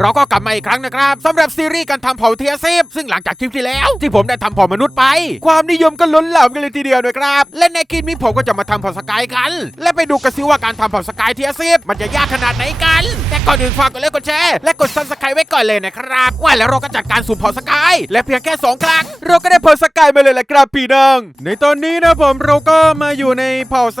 เราก็กลับมาอีกครั้งนะครับสำหรับซีรีส์การทำเผ่าเทียซิบซึ่งหลังจากคลิปที่แล้ว ที่ผมได้ทำเผ่ามนุษย์ไป ความนิยมก็ล้นหลามกันเลยทีเดียวนะครับ และในคลิปนี้ผมก็จะมาทำเผ่าสกายกัน และไปดูกันซิว่าการทำเผ่าสกายเทียซิบมันจะยากขนาดไหนกัน แต่ก่อนอื่นฝากกดไลค์กดแชร์และกดซับสไครต์ไว้ก่อนเลยนะครับว่าแล้วเราก็จัดการสุ่มเผ่าสกายและเพียงแค่สองครั้งเราก็ได้เผ่าสกายมาเลยแหละครับพี่น้องในตอนนี้นะผมเราก็มาอยู่ในเผ่าส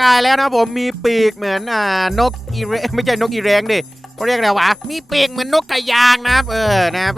กายแล้วนะผมมีปีกเหมือนอ่านกอีเรไม่ใช่นกอีแรงดิ เขาเรียกอะไรวะ มีปีกเหมือนนกกระยางนะครับ เออนะครับ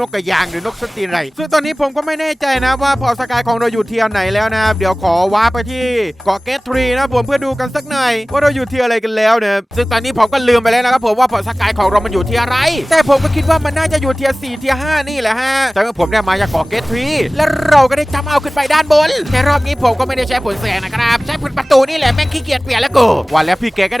นกกระยางหรือนกสตีนไรซึ่งตอนนี้ผมก็ไม่แน่ใจนะว่าพอสกายของเราอยู่เทียร์ไหนแล้วนะครับ เดี๋ยวขอว้าไปที่เกาะเกตทรีนะผมเพื่อดูกันสักหน่อยว่าเราอยู่เทียร์อะไรกันแล้วเนะครับซึ่งตอนนี้ผมก็ลืมไปแล้วนะครับผมว่าพอสกายของเรามันอยู่เทียร์อะไร แต่ผมก็คิดว่ามันน่าจะอยู่เทียร์สี่เทียร์ห้านี่แหละฮะแต่เมื่อผมได้มาจากเกาะเกตทรีและเราก็ได้จำเอาขึ้นไปด้านบนแต่รอบนี้ผมก็ไม่ได้ใช้ผลแสงนะครับ ใช้ผลประตูนี่แหละแม่งขี้เกียจเปลี่ยนแล้วกูวันแล้วพี่เกก็ไ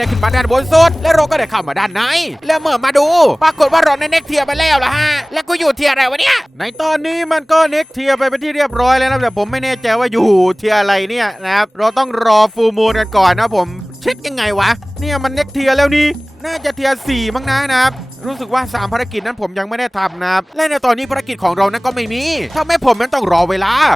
ด้ขึ้นมาด้านบนสุดและเราก็ได้เข้ามาด้านในแล้วเมื่อมาดู ปรากฏว่าเราในเน็กเทียไปแล้วล่ะฮะ แล้วกูอยู่เทียอะไรวะเนี่ย ในตอนนี้มันก็เน็กเทียไปเป็นที่เรียบร้อยแล้วนะแต่ผมไม่แน่ใจว่าอยู่เทียอะไรเนี่ยนะครับ เราต้องรอฟูมูลกันก่อนนะผม เช็คยังไงวะ เนี่ยมันเน็กเทียแล้วนี่ น่าจะเทียร์สี่มั้งนะนะครับรู้สึกว่า 3 ภารกิจนั้นผมยังไม่ได้ทำนะครับ และในตอนนี้ภารกิจของเรานั้นก็ไม่มีทำให้ผมนั้นต้องรอเวลา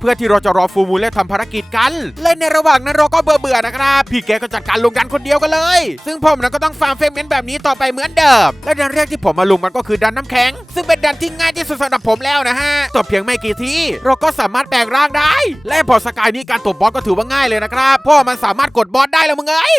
เพื่อที่เราจะรอฟูลมูลและทำภารกิจกัน และในระหว่างนั้นเราก็เบื่อเบื่อนะครับ พี่แกก็จัดการลงดันคนเดียวกันเลย ซึ่งผมนั้นก็ต้องฟาร์มเฟรมเมนต์แบบนี้ต่อไปเหมือนเดิม และดันแรกที่ผมมาลงมันก็คือดันน้ำแข็ง ซึ่งเป็นดันที่ง่ายที่สุดสำหรับผมแล้วนะฮะตบเพียงไม่กี่ทีเราก็สามารถแปลงร่างได้ และพอสกายนี้การตบบอสก็ถือว่าง่ายเลยนะครับเพราะว่ามันสามารถกดบอสได้แล้วมึงเอ้ย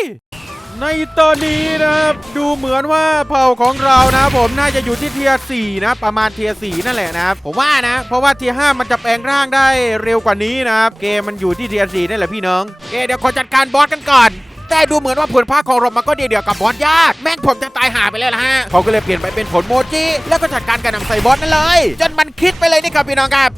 ในตอนนี้นะครับดูเหมือนว่าเผ่าของเรานะผมน่าจะอยู่ที่เทียร์สี่นะประมาณเทียร์สี่นั่นแหละนะครับผมว่านะ เพราะว่าเทียร์ห้ามันจะแปลงร่างได้เร็วกว่านี้นะครับเกมมันอยู่ที่เทียร์สี่นั่นแหละพี่น้องเกเดี๋ยวขอจัดการบอสกันก่อน แต่ดูเหมือนว่าผลภาคของเรามันก็เดียวเดียวกับบอสยากแม่งผมจะตายหาไปแล้วนะฮะเขาก็เลยเปลี่ยนไปเป็นผลโมจิแล้วก็จัดการกระหน่ำใส่บอสนั่นเลย จนมันคิดไปเลยนี่ครับพี่น้องครับ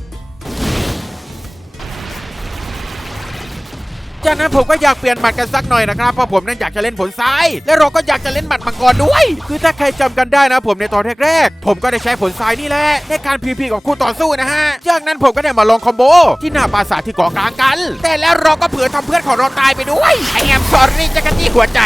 จากนั้นผมก็อยากเปลี่ยนหมัดกันสักหน่อยนะครับเพราะผมนั้นอยากจะเล่นผลซ้าย และเราก็อยากจะเล่นหมัดมังกรด้วย คือถ้าใครจำกันได้นะ ผมในตอนแรกๆผมก็ได้ใช้ผลซ้ายนี่แหละในการพีพีกับคู่ต่อสู้นะฮะจากนั้นผมก็ได้มาลองคอมโบที่หน้าปราสาทที่เกาะกลางกัน แต่แล้วเราก็เผื่อทำเพื่อนของเราตายไปด้วยไอแอมซอรี่จะกระจี้หัวใจ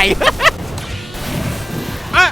อะ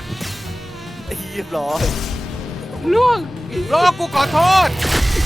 เรียบร้อยล่วงรอกูขอโทษ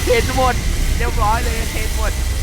เห็นหมดเรียบร้อยเลยเห็นหมดกู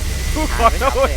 ขอโทษ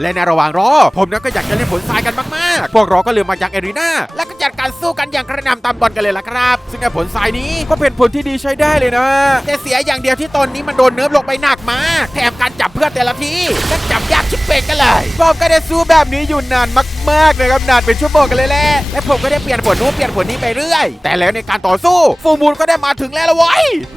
และในระหว่างรอ ผมนั้นก็อยากจะเล่นผลทรายกันมากๆ พวกเราก็เลยมาจากเอรีนาและก จัดการสู้กันอย่างกระหน่ำตามบอลกันเลยล่ะครับ ซึ่งในผลทรายนี้ก็เป็นผลที่ดีใช้ได้เลยนะแต่เสียอย่างเดียวที่ตอนนี้มันโดนเนิร์ฟลงไปหนักมากแถมการจับเพื่อนแต่ละทีก็จับยากชิบเป่งกันเลยผมก็ได้สู้แบบนี้อยู่นานมากๆเลยครับนานเป็นชั่วโมงกันเลยแหละและผมก็ได้เปลี่ยนผลนู้นเปลี่ยนผลนี้ไปเรื่อย แต่แล้วในการต่อสู้ฟูมูลก็ได้มาถึงแล้วละเว้ยแ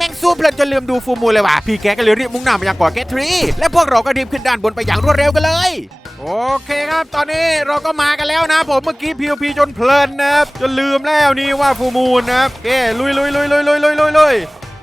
ม่งสู้เพลินจนลืมดูฟูมูลเลยว่ะพี่แกก็เลยรีบมุ่งหน้ามายังเกาะเกตทรีและพวกเราก็รีบขึ้นด้านบนไปอย่างรวดเร็วกันเลย โอเคครับตอนนี้เราก็มากันแล้วนะผมเมื่อกี้พีพีจนเพลินนะครับจนลืมแล้วนี่ว่าฟูมูลนะครับโอเคลุยลุยลุยลุยลุยลุยลุยลุย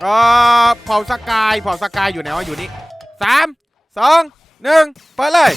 อ่าเผาสกายเผาสกายอยู่ไหนวะอยู่นี่สามสองหนึ่งไปเลย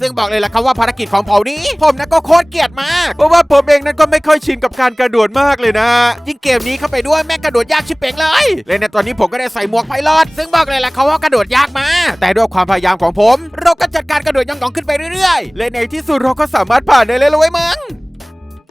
ซึ่งบอกเลยล่ะครับว่าภารกิจของเผ่านี้ ผมนะก็โคตรเกลียดมากเพราะว่าผมเองนั้นก็ไม่ค่อยชินกับการกระโดดมากเลยนะ ยิ่งเกมนี้เข้าไปด้วยแม่งกระโดดยากชิบเป่งเลยและในตอนนี้ผมก็ได้ใส่หมวกไพลอตซึ่งบอกเลยล่ะครับว่ากระโดดยากมากแต่ด้วยความพยายามของผม เราก็จัดการกระโดดย่องๆขึ้นไปเรื่อยๆและในที่สุดเราก็สามารถผ่านได้เลยละเว้ยมึง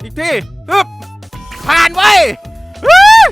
อีกทีฮึบผ่านเว้ยฮึบ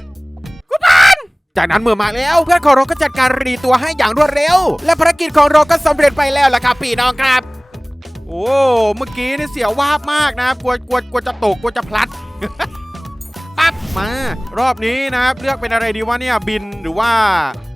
กูผ่านจากนั้นเมื่อมาแล้ว เพื่อนของเราก็จัดการรีตัวให้อย่างรวดเร็ว และภารกิจของเราก็สำเร็จไปแล้วล่ะครับพี่น้องครับ โอ้เมื่อกี้นี่เสียววาบมากนะครับกลัวกลัวกลัวจะตกกลัวจะพลัดปั๊บมารอบนี้นะครับเลือกเป็นอะไรดีวะเนี่ยบินหรือว่า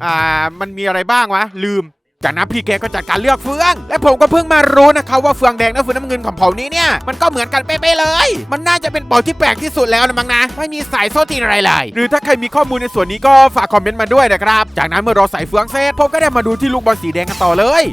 อ่ามันมีอะไรบ้างวะลืมจากนั้นพี่แกก็จัดการเลือกเฟือง และผมก็เพิ่งมารู้นะครับว่าเฟืองแดงและเฟืองน้ำเงินของเผ่านี้เนี่ยมันก็เหมือนกันเป๊ะๆเลย มันน่าจะเป็นเผ่าที่แปลกที่สุดแล้วนะมั้งนะไม่มีสายโซ่ตีนอะไรเลย หรือถ้าใครมีข้อมูลในส่วนนี้ก็ฝากคอมเมนต์มาด้วยนะครับ จากนั้นเมื่อเราใส่เฟืองเสร็จผมก็ได้มาดูที่ลูกบอลสีแดงกันต่อเลย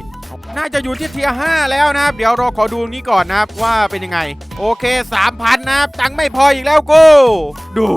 น่าจะอยู่ที่เทียร์5แล้วนะครับ เดี๋ยวเราขอดูนี้ก่อนนะครับว่าเป็นยังไง โอเค 3,000 นะครับ ตังค์ไม่พออีกแล้วกูดู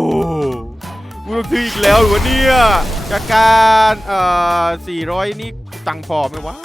กูต้องซื้ออีกแล้วหรอวะเนี่ยจากการเอ่อ400 นี่ตังค์พอไหมวะ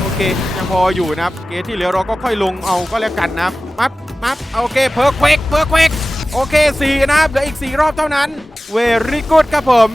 โอเค ยังพออยู่นะครับ เกมที่เหลือเราก็ค่อยลงเอาก็แล้วกันนะครับปั๊บปั๊บโอเคเพอร์เควกเพอร์เควกโอเค4นะครับเหลืออีก 4 รอบเท่านั้น เวรี่กูดครับผม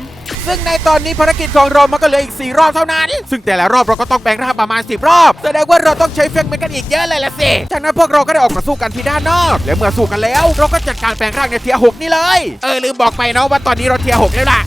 ซึ่งในตอนนี้ภารกิจของเรามันก็เหลืออีก 4 รอบเท่านั้น ซึ่งแต่ละรอบเราก็ต้องแบ่งร่างประมาณ 10 รอบ แสดงว่าเราต้องใช้เฟกเมนกันอีกเยอะเลยละสิ จากนั้นพวกเราก็ได้ออกมาสู้กันที่ด้านนอก และเมื่อสู้กันแล้ว เราก็จัดการแปลงร่างในเทียร์6นี่เลย เออลืมบอกไปเนาะว่าตอนนี้เราเทียร์6แล้วล่ะ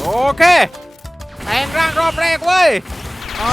โอเค แปลงร่างรอบแรกเว้ยอ่า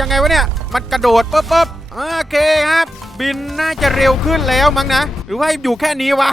ยังไงวะเนี่ย มันกระโดดปุ๊บปุ๊บโอเคครับ บินน่าจะเร็วขึ้นแล้วมั้งนะ หรือว่าอยู่แค่นี้วะ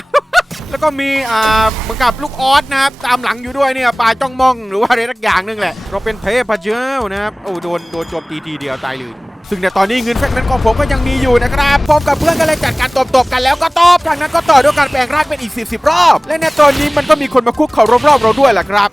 แล้วก็มีอ่าเหมือนกับลูกออสนะครับตามหลังอยู่ด้วยเนี่ยปลาจ้องมองหรือว่าอะไรสักอย่างหนึงแหละ เราเป็นเทพเจ้านะครับโอ้โดนโดนโจมตีทีเดียวตายเลยซึ่งในตอนนี้เงินแฟกเมนของผมก็ยังมีอยู่นะครับพร้อมกับเพื่อนก็เลยจัดการตบๆกันแล้วก็ตบจากนั้นก็ต่อด้วยการแปลงร่างเป็นอีก10รอบ และในตอนนี้มันก็มีคนมาคุกเข่ารอบๆเราด้วยแหละครับ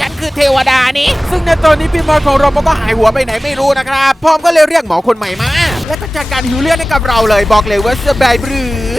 ฉันคือเทวดานี่ซึ่งในตอนนี้พี่มอนของเราก็หายหัวไปไหนไม่รู้นะครับพร้อมก็เลยเรียกหมอคนใหม่มา และก็จัดการหิวเลือดให้กับเราเลยบอกเลยว่าสบายหรือ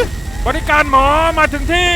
บริการหมอมาถึงที่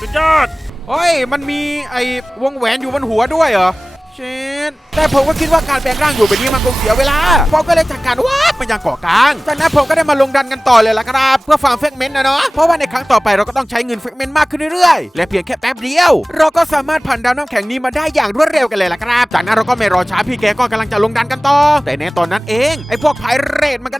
สุดยอด เฮ้ย มันมีไอ้วงแหวนอยู่บนหัวด้วยเหรอ เชนแต่ผมก็คิดว่าการแปลงร่างอยู่แบบนี้มันคงเสียเวลาผมก็เลยจัดการวาดมันยังเกาะกลางจากนั้นผมก็ได้มาลงดันกันต่อเลยละครับเพื่อฟาร์มเฟกเมนต์นะเนาะเพราะว่าในครั้งต่อไปเราก็ต้องใช้เงินเฟกเมนต์มากขึ้นเรื่อยๆและเพียงแค่แป๊บเดียว เราก็สามารถผ่านดาวน้ำแข็งนี้มาได้อย่างรวดเร็วกันเลยละครับ จากนั้นเราก็ไม่รอช้าพี่แกก็กำลังจะลงดันกันต่อ แต่ในตอนนั้นเองไอ้พวกไพเรตมันก็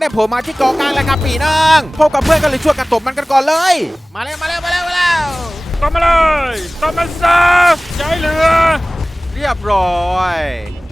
ได้โผล่มาที่เกาะกลางแล้วครับปีน้องพบกับเพื่อนก็เลยช่วยกันตบมันกันก่อนเลย มาเร็วมาเร็วมาเร็วมาเร็วตบมาเลยตบมาซะใจเหลือ เรียบร้อย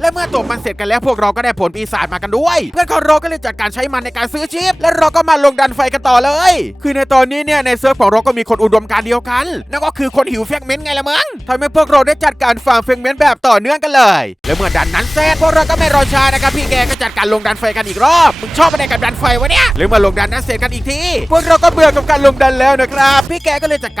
และเมื่อตบมันเสร็จกันแล้วพวกเราก็ได้ผลปีศาจมากันด้วย เพื่อนของเราก็เลยจัดการใช้มันในการซื้อชิป และเราก็มาลงดันไฟกันต่อเลย คือในตอนนี้เนี่ยในเซิร์ฟของเราก็มีคนอุดมการเดียวกันนั่นก็คือคนหิวแฟกเมนต์ไงละมึงทำให้พวกเราได้จัดการฟาร์มแฟกเมนต์แบบต่อเนื่องกันเลย และเมื่อดันนั้นเสร็จพวกเราก็ไม่รอช้านะครับพี่แกก็จัดการลงดันไฟกันอีกรอบมึงชอบอะไรกับดันไฟวะเนี่ยหรือมาลงดันนั้นเสร็จกันอีกทีพวกเราก็เบื่อกับการลงดันแล้วนะครับพี่แกก็เลยจัดก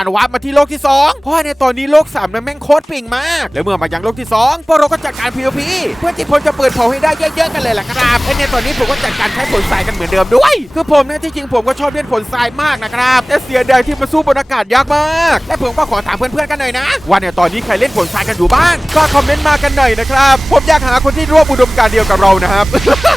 ารวาร์ปมาที่โลกที่สองเพราะว่าในตอนนี้โลกสามนั้นแม่งโคตรปิ่งมากแล้วเมื่อมายังโลกที่สองพวกเราก็จัดการ PVP เพื่อที่ผมจะเปิดเผาให้ได้เยอะๆกันเลยล่ะครับและในตอนนี้ผมก็จัดการใช้ผลทรายกันเหมือนเดิมด้วย คือผมเนี่ยที่จริงผมก็ชอบเล่นผลทรายมากนะครับ แต่เสียดายที่มาสู้บนอากาศยากมาก และผมก็ขอถามเพื่อนๆกันหน่อยนะว่าในตอนนี้ใครเล่นผลทรายกันอยู่บ้าง ก็คอมเมนต์มากันหน่อยนะครับผมอยากหาคนที่ร่วมอุดมการณ์เดียวกับเรานะครับ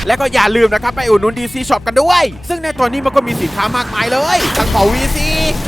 และก็อย่าลืมนะครับไปอุดหนุน DC Shop กันด้วย ซึ่งในตอนนี้มันก็มีสินค้ามากมายเลยทั้งเป่า VC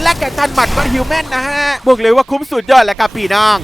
และแกะตันหมัดก็ฮิวแมนนะฮะบอกเลยว่าคุ้มสุดยอดแหละครับพี่น้อง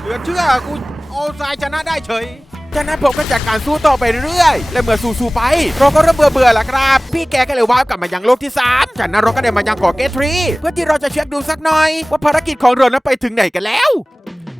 เหลือเชื่อกูเอาทรายชนะได้เฉยจากนั้นผมก็จัดการสู้ต่อไปเรื่อย และเมื่อสู้ๆไป เราก็เริ่มเบื่อเบื่อแล้วครับ พี่แกก็เลยว้าวกลับมายังโลกที่3จากนั้นเราก็ได้มายังเกาะเกตทรี เพื่อที่เราจะเช็คดูสักหน่อย ว่าภารกิจของเรานั้นไปถึงไหนกันแล้ว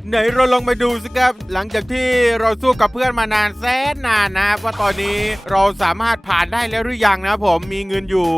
ไหนเราลองมาดูสิครับ หลังจากที่เราสู้กับเพื่อนมานานแสนนานนะครับว่าตอนนี้เราสามารถผ่านได้แล้วหรือยังนะผมมีเงินอยู่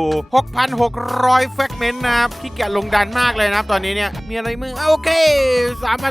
6,600แฟกเมนต์นะครับขี้เกียจลงดันมากเลยนะครับตอนนี้เนี่ย มีอะไรมึงอะโอเค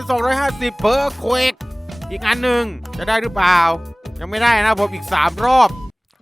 3,250เพอร์เควกอีกอันหนึ่งจะได้หรือเปล่า ยังไม่ได้นะผมอีก 3 รอบ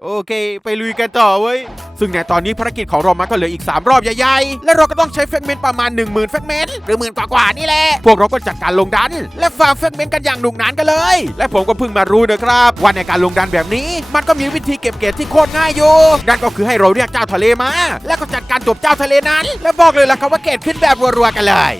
โอเค ไปลุยกันต่อเว้ย ซึ่งในตอนนี้ภารกิจของเรามันก็เหลืออีก 3 รอบใหญ่ๆ และเราก็ต้องใช้แฟกเมนต์ประมาณ 10,000แฟกเมนต์หรือหมื่นกว่าๆนี่แหละ พวกเราก็จัดการลงดัน และฟาร์มแฟกเมนต์กันอย่างหนุกหนานกันเลย และผมก็เพิ่งมารู้นะครับว่าในการลงดันแบบนี้ มันก็มีวิธีเก็บเกรดที่โคตรง่ายอยู่นั่นก็คือให้เราเรียกเจ้าทะเลมา แล้วก็จัดการจบเจ้าทะเลนั้น และบอกเลยล่ะครับว่าเกรดขึ้นแบบรัวๆกันเลย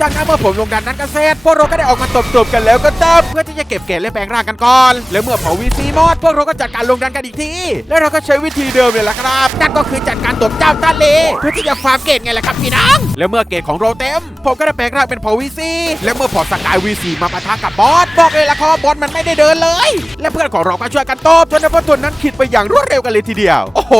จากนั้นเมื่อผมลงดันนั้นกันเสร็จพวกเราก็ได้ออกมาตบๆกันแล้วก็ตบเพื่อที่จะเก็บเกรดและแปลงร่างกันก่อน แล้วเมื่อเผาวีซีหมดพวกเราก็จัดการลงดันกันอีกที แล้วเราก็ใช้วิธีเดิมเลยล่ะครับนั่นก็คือจัดการตบเจ้าทะเลเพื่อที่จะฟาร์มเกรดไงล่ะครับพี่น้องแล้วเมื่อเกรดของเราเต็ม ผมก็ได้แปลงร่างเป็นเผาวีซีแล้วเมื่อพอสกายวีซีมาปะทะกับบอสบอกเลยล่ะครับบอสมันไม่ได้เดินเลย และเพื่อนของเราก็ช่วยกันตบจนในพวกตัวนั้นขิดไปอย่างรวดเร็วกันเลยทีเดียวโอ้โห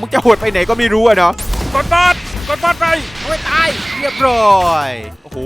มึงจะโหดไปไหนก็ไม่รู้อะเนาะกดบอส ดบอสไปโอ้ยตาย เรียบร้อย โอ้โห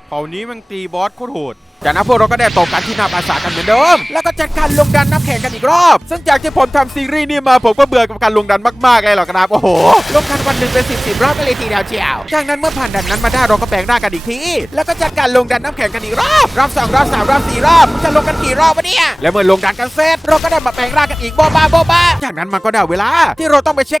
เผ่านี้มันตีบอสโคตรโหด จากนั้นพวกเราก็ได้ตบกันที่หน้าปราสาทกันเหมือนเดิม แล้วก็จัดการลงดันน้ำแข่งกันอีกรอบ ซึ่งจากที่ผมทำซีรีส์นี้มาผมก็เบื่อกับการลงดันมากๆเลยหรอกครับ โอ้โห ลงดันวันหนึ่งเป็นสิบสิบรอบก็เลยทีเดียวเชียว จากนั้นเมื่อผ่านดันนั้นมาได้เราก็แปลงร่างกันอีกที แล้วก็จัดการลงดันน้ำแข็งกันอีกรอบ รอบสองรอบสามรอบสี่รอบ จะลงกันกี่รอบวะเนี่ย และเมื่อลงดันกันเสร็จเราก็ได้มาแปลงร่างกันอีกบ้าบ้าบ้าบ้าจากนั้นมันก็ได้เวลา ที่เราต้องไปเช็ค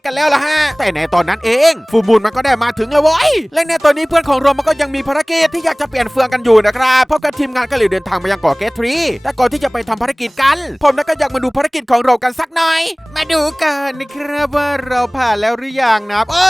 กันแล้วล่ะฮะ แต่ในตอนนั้นเองฟูมูลมันก็ได้มาถึงแล้วเว้ยและในตอนนี้เพื่อนของเรามันก็ยังมีภารกิจที่อยากจะเปลี่ยนเฟืองกันอยู่นะครับเพราะกับทีมงานก็เลยเดินทางมายังเกาะเกตทรีแต่ก่อนที่จะไปทำภารกิจกัน ผมนั้นก็อยากมาดูภารกิจของเรากันสักหน่อย มาดูกันนะครับว่าเราผ่านแล้วหรือยังนะครับโอ้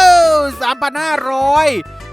สามพันห้าร้อย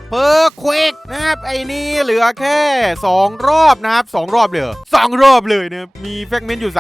เพอร์เควกนะครับไอ้นี่เหลือแค่ 2 รอบนะครับ2รอบเลยเหรอสองรอบเลยนะมีแฟกเมนต์อยู่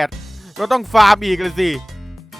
3,800เราต้องฟาร์มอีกเลยสิ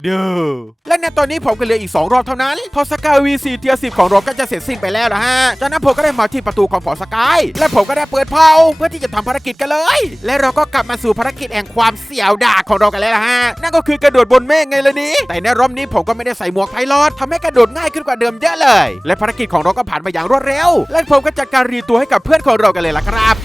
เด้อและในตอนนี้ผมก็เหลืออีก 2 รอบเท่านั้น พอสกาย V4 เทีย10ของเราก็จะเสร็จสิ้นไปแล้วนะฮะ จากนั้นผมก็ได้มาที่ประตูของพอสกาย และผมก็ได้เปิดเผาเพื่อที่จะทำภารกิจกันเลย และเราก็กลับมาสู่ภารกิจแห่งความเสี่ยวดาของเรากันแล้วนะฮะ นั่นก็คือกระโดดบนเมฆไงล่ะนี้ แต่ในรอบนี้ผมก็ไม่ได้ใส่หมวกไพลอตทำให้กระโดดง่ายขึ้นกว่าเดิมเยอะเลย และภารกิจของเราก็ผ่านไปอย่างรวดเร็ว และผมก็จัดการรีตัวให้กับเพื่อนของเรากันเลยล่ะครับ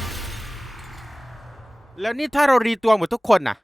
แล้วนี่ถ้าเรารีตัวหมดทุกคนน่ะ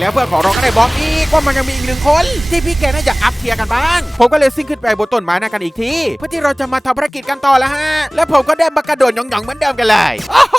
แต่แล้วเพื่อนของเราก็ได้บอกอีกว่ามันยังมีอีกหนึ่งคน ที่พี่แกน่าจะอัพเทียร์กันบ้าง ผมก็เลยซิ่งขึ้นไปบนต้นไม้นั่นกันอีกทีเพื่อที่เราจะมาทำภารกิจกันต่อแล้วฮะ แล้วผมก็ได้มากระโดดหยองๆเหมือนเดิมกันเลยโอ้โห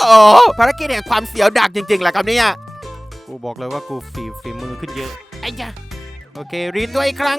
ภารกิจแห่งความเสียวดักจริงๆแหละครับเนี่ยกูบอกเลยว่ากูฝีฝีมือขึ้นเยอะไอ้ยะโอเครีดตัวอีกครั้ง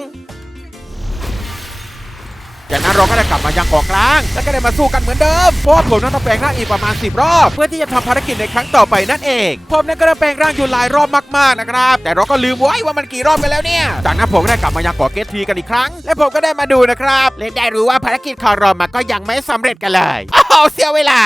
จากนั้นเราก็ได้กลับมายังเกาะกลาง แล้วก็ได้มาสู้กันเหมือนเดิมเพราะว่าผมนั้นต้องแปลงร่างอีกประมาณ 10 รอบ เพื่อที่จะทำภารกิจในครั้งต่อไปนั่นเองผมนั้นก็ได้แปลงร่างอยู่หลายรอบมากๆนะครับ แต่เราก็ลืมไว้ว่ามันกี่รอบไปแล้วเนี่ย จากนั้นผมก็ได้กลับมายังเกาะเกตทีกันอีกครั้ง และผมก็ได้มาดูนะครับและได้รู้ว่าภารกิจของเรามันก็ยังไม่สำเร็จกันเลยอ้าวเสียเวลา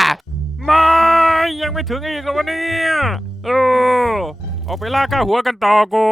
ไม่ยังไม่ถึงอีกแล้ววะเนี่ยเออ ออกไปล่าก้าหัวกันต่อกู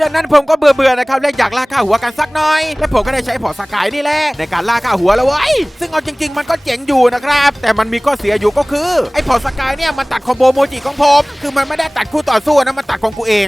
จากนั้นผมก็เบื่อเบื่อนะครับและอยากล่าค่าหัวกันสักหน่อย และผมก็ได้ใช้พอสกายนี่แหละในการล่าค่าหัวแล้วเว้ยซึ่งเอาจริง ๆ มันก็เจ๋งอยู่นะครับ แต่มันมีข้อเสียอยู่ก็คือไอ้พอสกายเนี่ยมันตัดคอมโบโมจิของผมคือมันไม่ได้ตัดคู่ต่อสู้นะมันตัดของกูเอง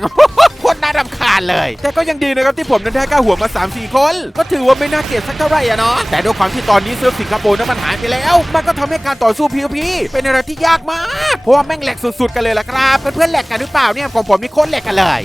โคตรน่ารำคาญเลย แต่ก็ยังดีนะครับที่ผมนั้นได้ค่าหัวมา3 4คน ก็ถือว่าไม่น่าเกลียดสักเท่าไหร่อะเนาะแต่ด้วยความที่ตอนนี้เซิร์ฟสิงคโปร์นั้นมันหายไปแล้ว มันก็ทำให้การต่อสู้ PVP เป็นอะไรที่ยากมากเพราะว่าแม่งแหลกสุดๆกันเลยละครับเพื่อนๆแหลกกันหรือเปล่าเนี่ยของผมนี่โคตรแหลกกันเลย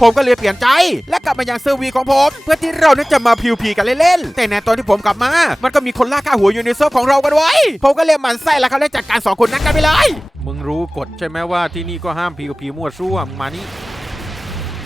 ผมก็เลยเปลี่ยนใจและกลับมายังเซอร์วีของผม เพื่อที่เรานั้นจะมาพิวพีกันเล่นๆแต่ในตอนที่ผมกลับมา มันก็มีคนล่าค่าหัวอยู่ในเซิร์ฟของเรากันไว้ ผมก็เลยหมันไส้แล้วครับและจัดการสองคนนั้นกันไปเลย มึงรู้กฎใช่ไหมว่าที่นี่ก็ห้ามพีวพีมั่วซั่วมานี่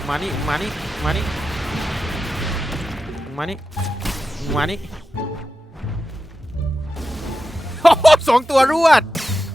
มานี่มานี่มานี่มานี่มานี่โอ้โหสองตัวรวด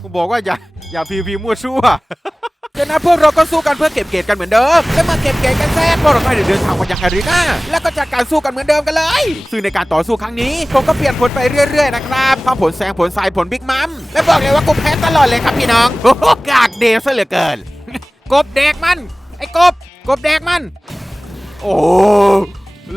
กูบอกว่าอย่าอย่าพีวพีมั่วซั่ว จากนั้นพวกเราก็สู้กันเพื่อเก็บเกรดกันเหมือนเดิมและมาเก็บเกรดกันแท้พวกเราก็ได้เดินทางมาจากอรีนาแล้วก็จัดการสู้กันเหมือนเดิมกันเลย ซึ่งในการต่อสู้ครั้งนี้ผมก็เปลี่ยนผลไปเรื่อยๆนะครับทั้งผลแซงผลทรายผลบิ๊กมัมและบอกเลยว่ากูแพ้ตลอดเลยครับพี่น้องโอ้โหกากเดซะเหลือเกิน กบแดกมันไอ้กบกบแดกมัน โอ้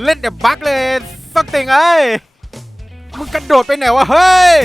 เล่นแต่บั๊กเลยสักติงเอ้ยมึงกระโดดไปไหนวะเฮ้ย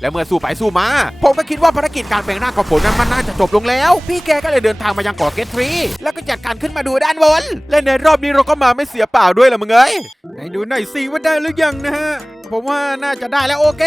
และเมื่อสู้ไปสู้มา ผมก็คิดว่าภารกิจการแปลงร่างของผมนั้นมันน่าจะจบลงแล้ว พี่แกก็เลยเดินทางมายังเกาะเกตทรี แล้วก็จัดการขึ้นมาดูด้านบน และในรอบนี้เราก็มาไม่เสียเปล่าด้วยล่ะมึงเอ้ยไหนดูหน่อยสิว่าได้หรือยังนะฮะ ผมว่าน่าจะได้แล้วโอเค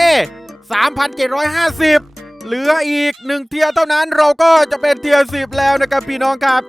3,750 เหลืออีกหนึ่งเทียเท่านั้นเราก็จะเป็นเทียสิบแล้วนะครับพี่น้องครับ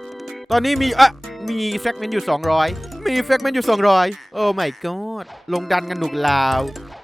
ตอนนี้มีเอะมีแฟกเมนต์อยู่ 200 มีแฟกเมนต์อยู่ 200 โอ้ my god ลงดันกันหนุกลาว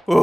โอ้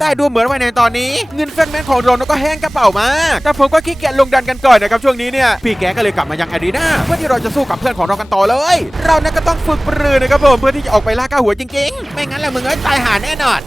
ได้ดูเหมือนว่าในตอนนี้เงินแฟกเมนของเราก็แห้งกระเป๋ามากแต่ผมก็ขี้เกียจลงดันกันก่อนนะครับช่วงนี้เนี่ยพี่แกก็เลยกลับมายังอารีนาเพื่อที่เราจะสู้กับเพื่อนของเรากันต่อเลย เรานั้นก็ต้องฝึกปรือนะครับผมเพื่อที่จะออกไปล่าก้าหัวจริงๆ ไม่งั้นแล้วมึงเอ้ยตายหาแน่นอน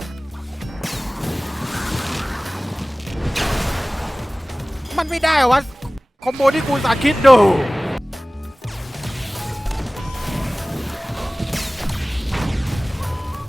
มันไม่ได้วะคอมโบที่กูสาคิดดู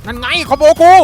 นั่นไงขโมยกู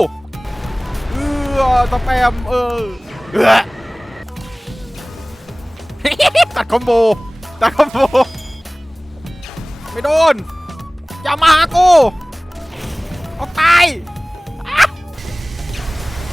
ออสแปมเออเออตัดคอมโบตัดคอมโบไม่โดนอย่ามาหากูเอาตาย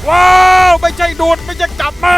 ว้าวไม่ใช่ดูดไม่ใช่จับมา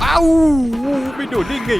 เอ้าไม่โดนได้ไง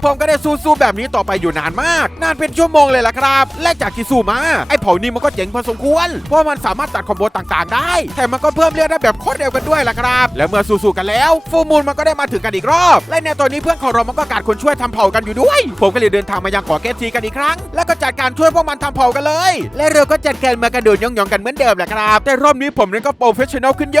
ผมก็ได้สู้ๆแบบนี้ต่อไปอยู่นานมาก นานเป็นชั่วโมงเลยล่ะครับ และจากที่สู้มา ไอ้เผ่านี้มันก็เจ๋งพอสมควร เพราะมันสามารถตัดคอมโบต่างๆ ได้แต่มันก็เพิ่มเลือดได้แบบโคตรเร็วกันด้วยล่ะครับ และเมื่อสู้ๆกันแล้ว ฟูมูลมันก็ได้มาถึงกันอีกรอบ และในตอนนี้เพื่อนของเรามันก็การคนช่วยทำเผ่ากันอยู่ด้วย ผมก็เลยเดินทางมายังเกาะเกตทีกันอีกครั้ง แล้วก็จัดการช่วยพวกมันทำเผ่ากันเลย และเราก็จัดการมากระโดดย่องๆกันเหมือนเดิมแหละครับ แต่รอบนี้ผมนั้นก็โปรเฟชชั่นอลขึ้นเย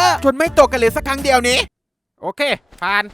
อะจนไม่ตกกันเลยสักครั้งเดียวนี้ โอเคผ่าน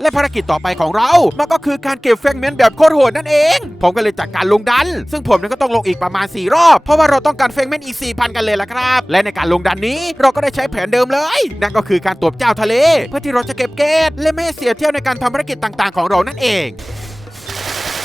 และภารกิจต่อไปของเรา มันก็คือการเก็บแฟกเมนต์แบบโคตรโหดนั่นเอง ผมก็เลยจัดการลงดัน ซึ่งผมนั้นก็ต้องลงอีกประมาณ 4 รอบ เพราะว่าเราต้องการแฟกเมนต์อีก 4,000 กันเลยละครับ และในการลงดันนี้เราก็ได้ใช้แผนเดิมเลย นั่นก็คือการตบเจ้าทะเล เพื่อที่เราจะเก็บเกตและไม่เสียเที่ยวในการทำภารกิจต่างๆ ของเรานั่นเอง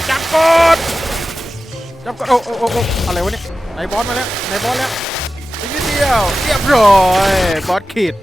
จับกดจับก็โอ้โอ้โอ้โอ้อะไรวะเนี่ยไหนบอสมาแล้วไหนบอสแล้วอีกนิดเดียวเรียบร้อยบอสคิด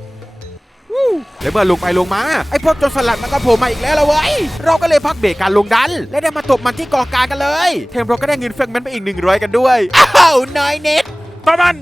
แล้วเมื่อลงไปลงมา ไอ้พวกโจรสลัดมันก็โผล่มาอีกแล้วละเว้ย เราก็เลยพักเบรกการลงดัน และได้มาตบมันที่กองกลางกันเลยแถมเราก็ได้เงินเฟกมันไปอีก 100 กันด้วย อ้าวน้อยเน็ตตัวมัน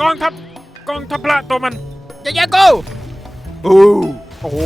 กองทัพกองทัพพระตัวมันจะยังกูอู้โอ้โห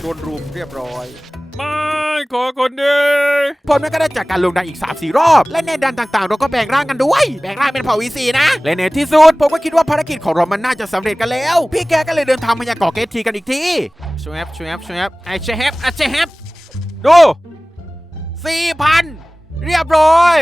โดนรุมเรียบร้อย ไม่ขอคนเดีผมนั้นก็ได้จากการลงดันอีก3 4รอบ และในดันต่างๆ เราก็แบ่งร่างกันด้วย แบ่งร่างเป็นเผ่าวีซีนะ และในที่สุดผมก็คิดว่าภารกิจของเรามันน่าจะสำเร็จกันแล้ว พี่แกก็เลยเดินทางมายังเกาะเกตทีกันอีกทีชวบชวบชวบไอเชฟไอเชฟดู4,000เรียบร้อย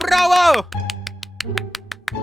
บราโว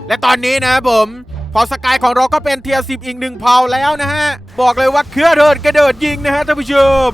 และตอนนี้นะผมพอสกายของเราก็เป็นเทียร์สิอีกหนึ่งเผ่าแล้วนะฮะ บอกเลยว่าเครือเดินกระเดิดยิงนะฮะท่านผู้ชม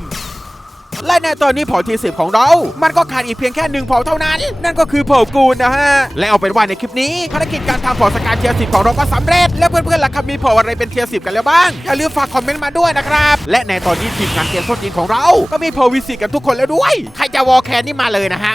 และในตอนนี้เผ่าทีสิบของเรา มันก็ขาดอีกเพียงแค่หนึ่งเผ่าเท่านั้น นั่นก็คือเผ่ากูนนะฮะ และเอาเป็นว่าในคลิปนี้ภารกิจการทำเผ่าสกายเทียสิบของเราก็สำเร็จ และเพื่อนๆล่ะครับมีเผ่าอะไรเป็นเทียสิบกันแล้วบ้าง อย่าลืมฝากคอมเมนต์มาด้วยนะครับ และในตอนนี้ทีมงานเกมโคตรจีนของเรา ก็มีเผ่าวิสิกันทุกคนแล้วด้วย ใครจะวอลแคนนี่มาเลยนะฮะ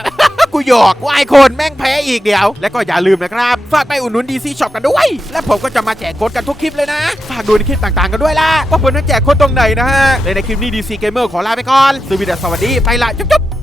กูหยอกวาไอคนแม่งแพ้อีกเดี๋ยว และก็อย่าลืมนะครับฝากไปอุดหนุนดีซีช็อปกันด้วย และผมก็จะมาแจกโค้ดกันทุกคลิปเลยนะ ฝากดูในคลิปต่างๆกันด้วยล่ะว่าผมจะแจกโค้ดตรงไหนนะฮะและในคลิปนี้ดีซีเกมเมอร์ขอลาไปก่อนสวัสดีสวัสดีไปละจุ๊บ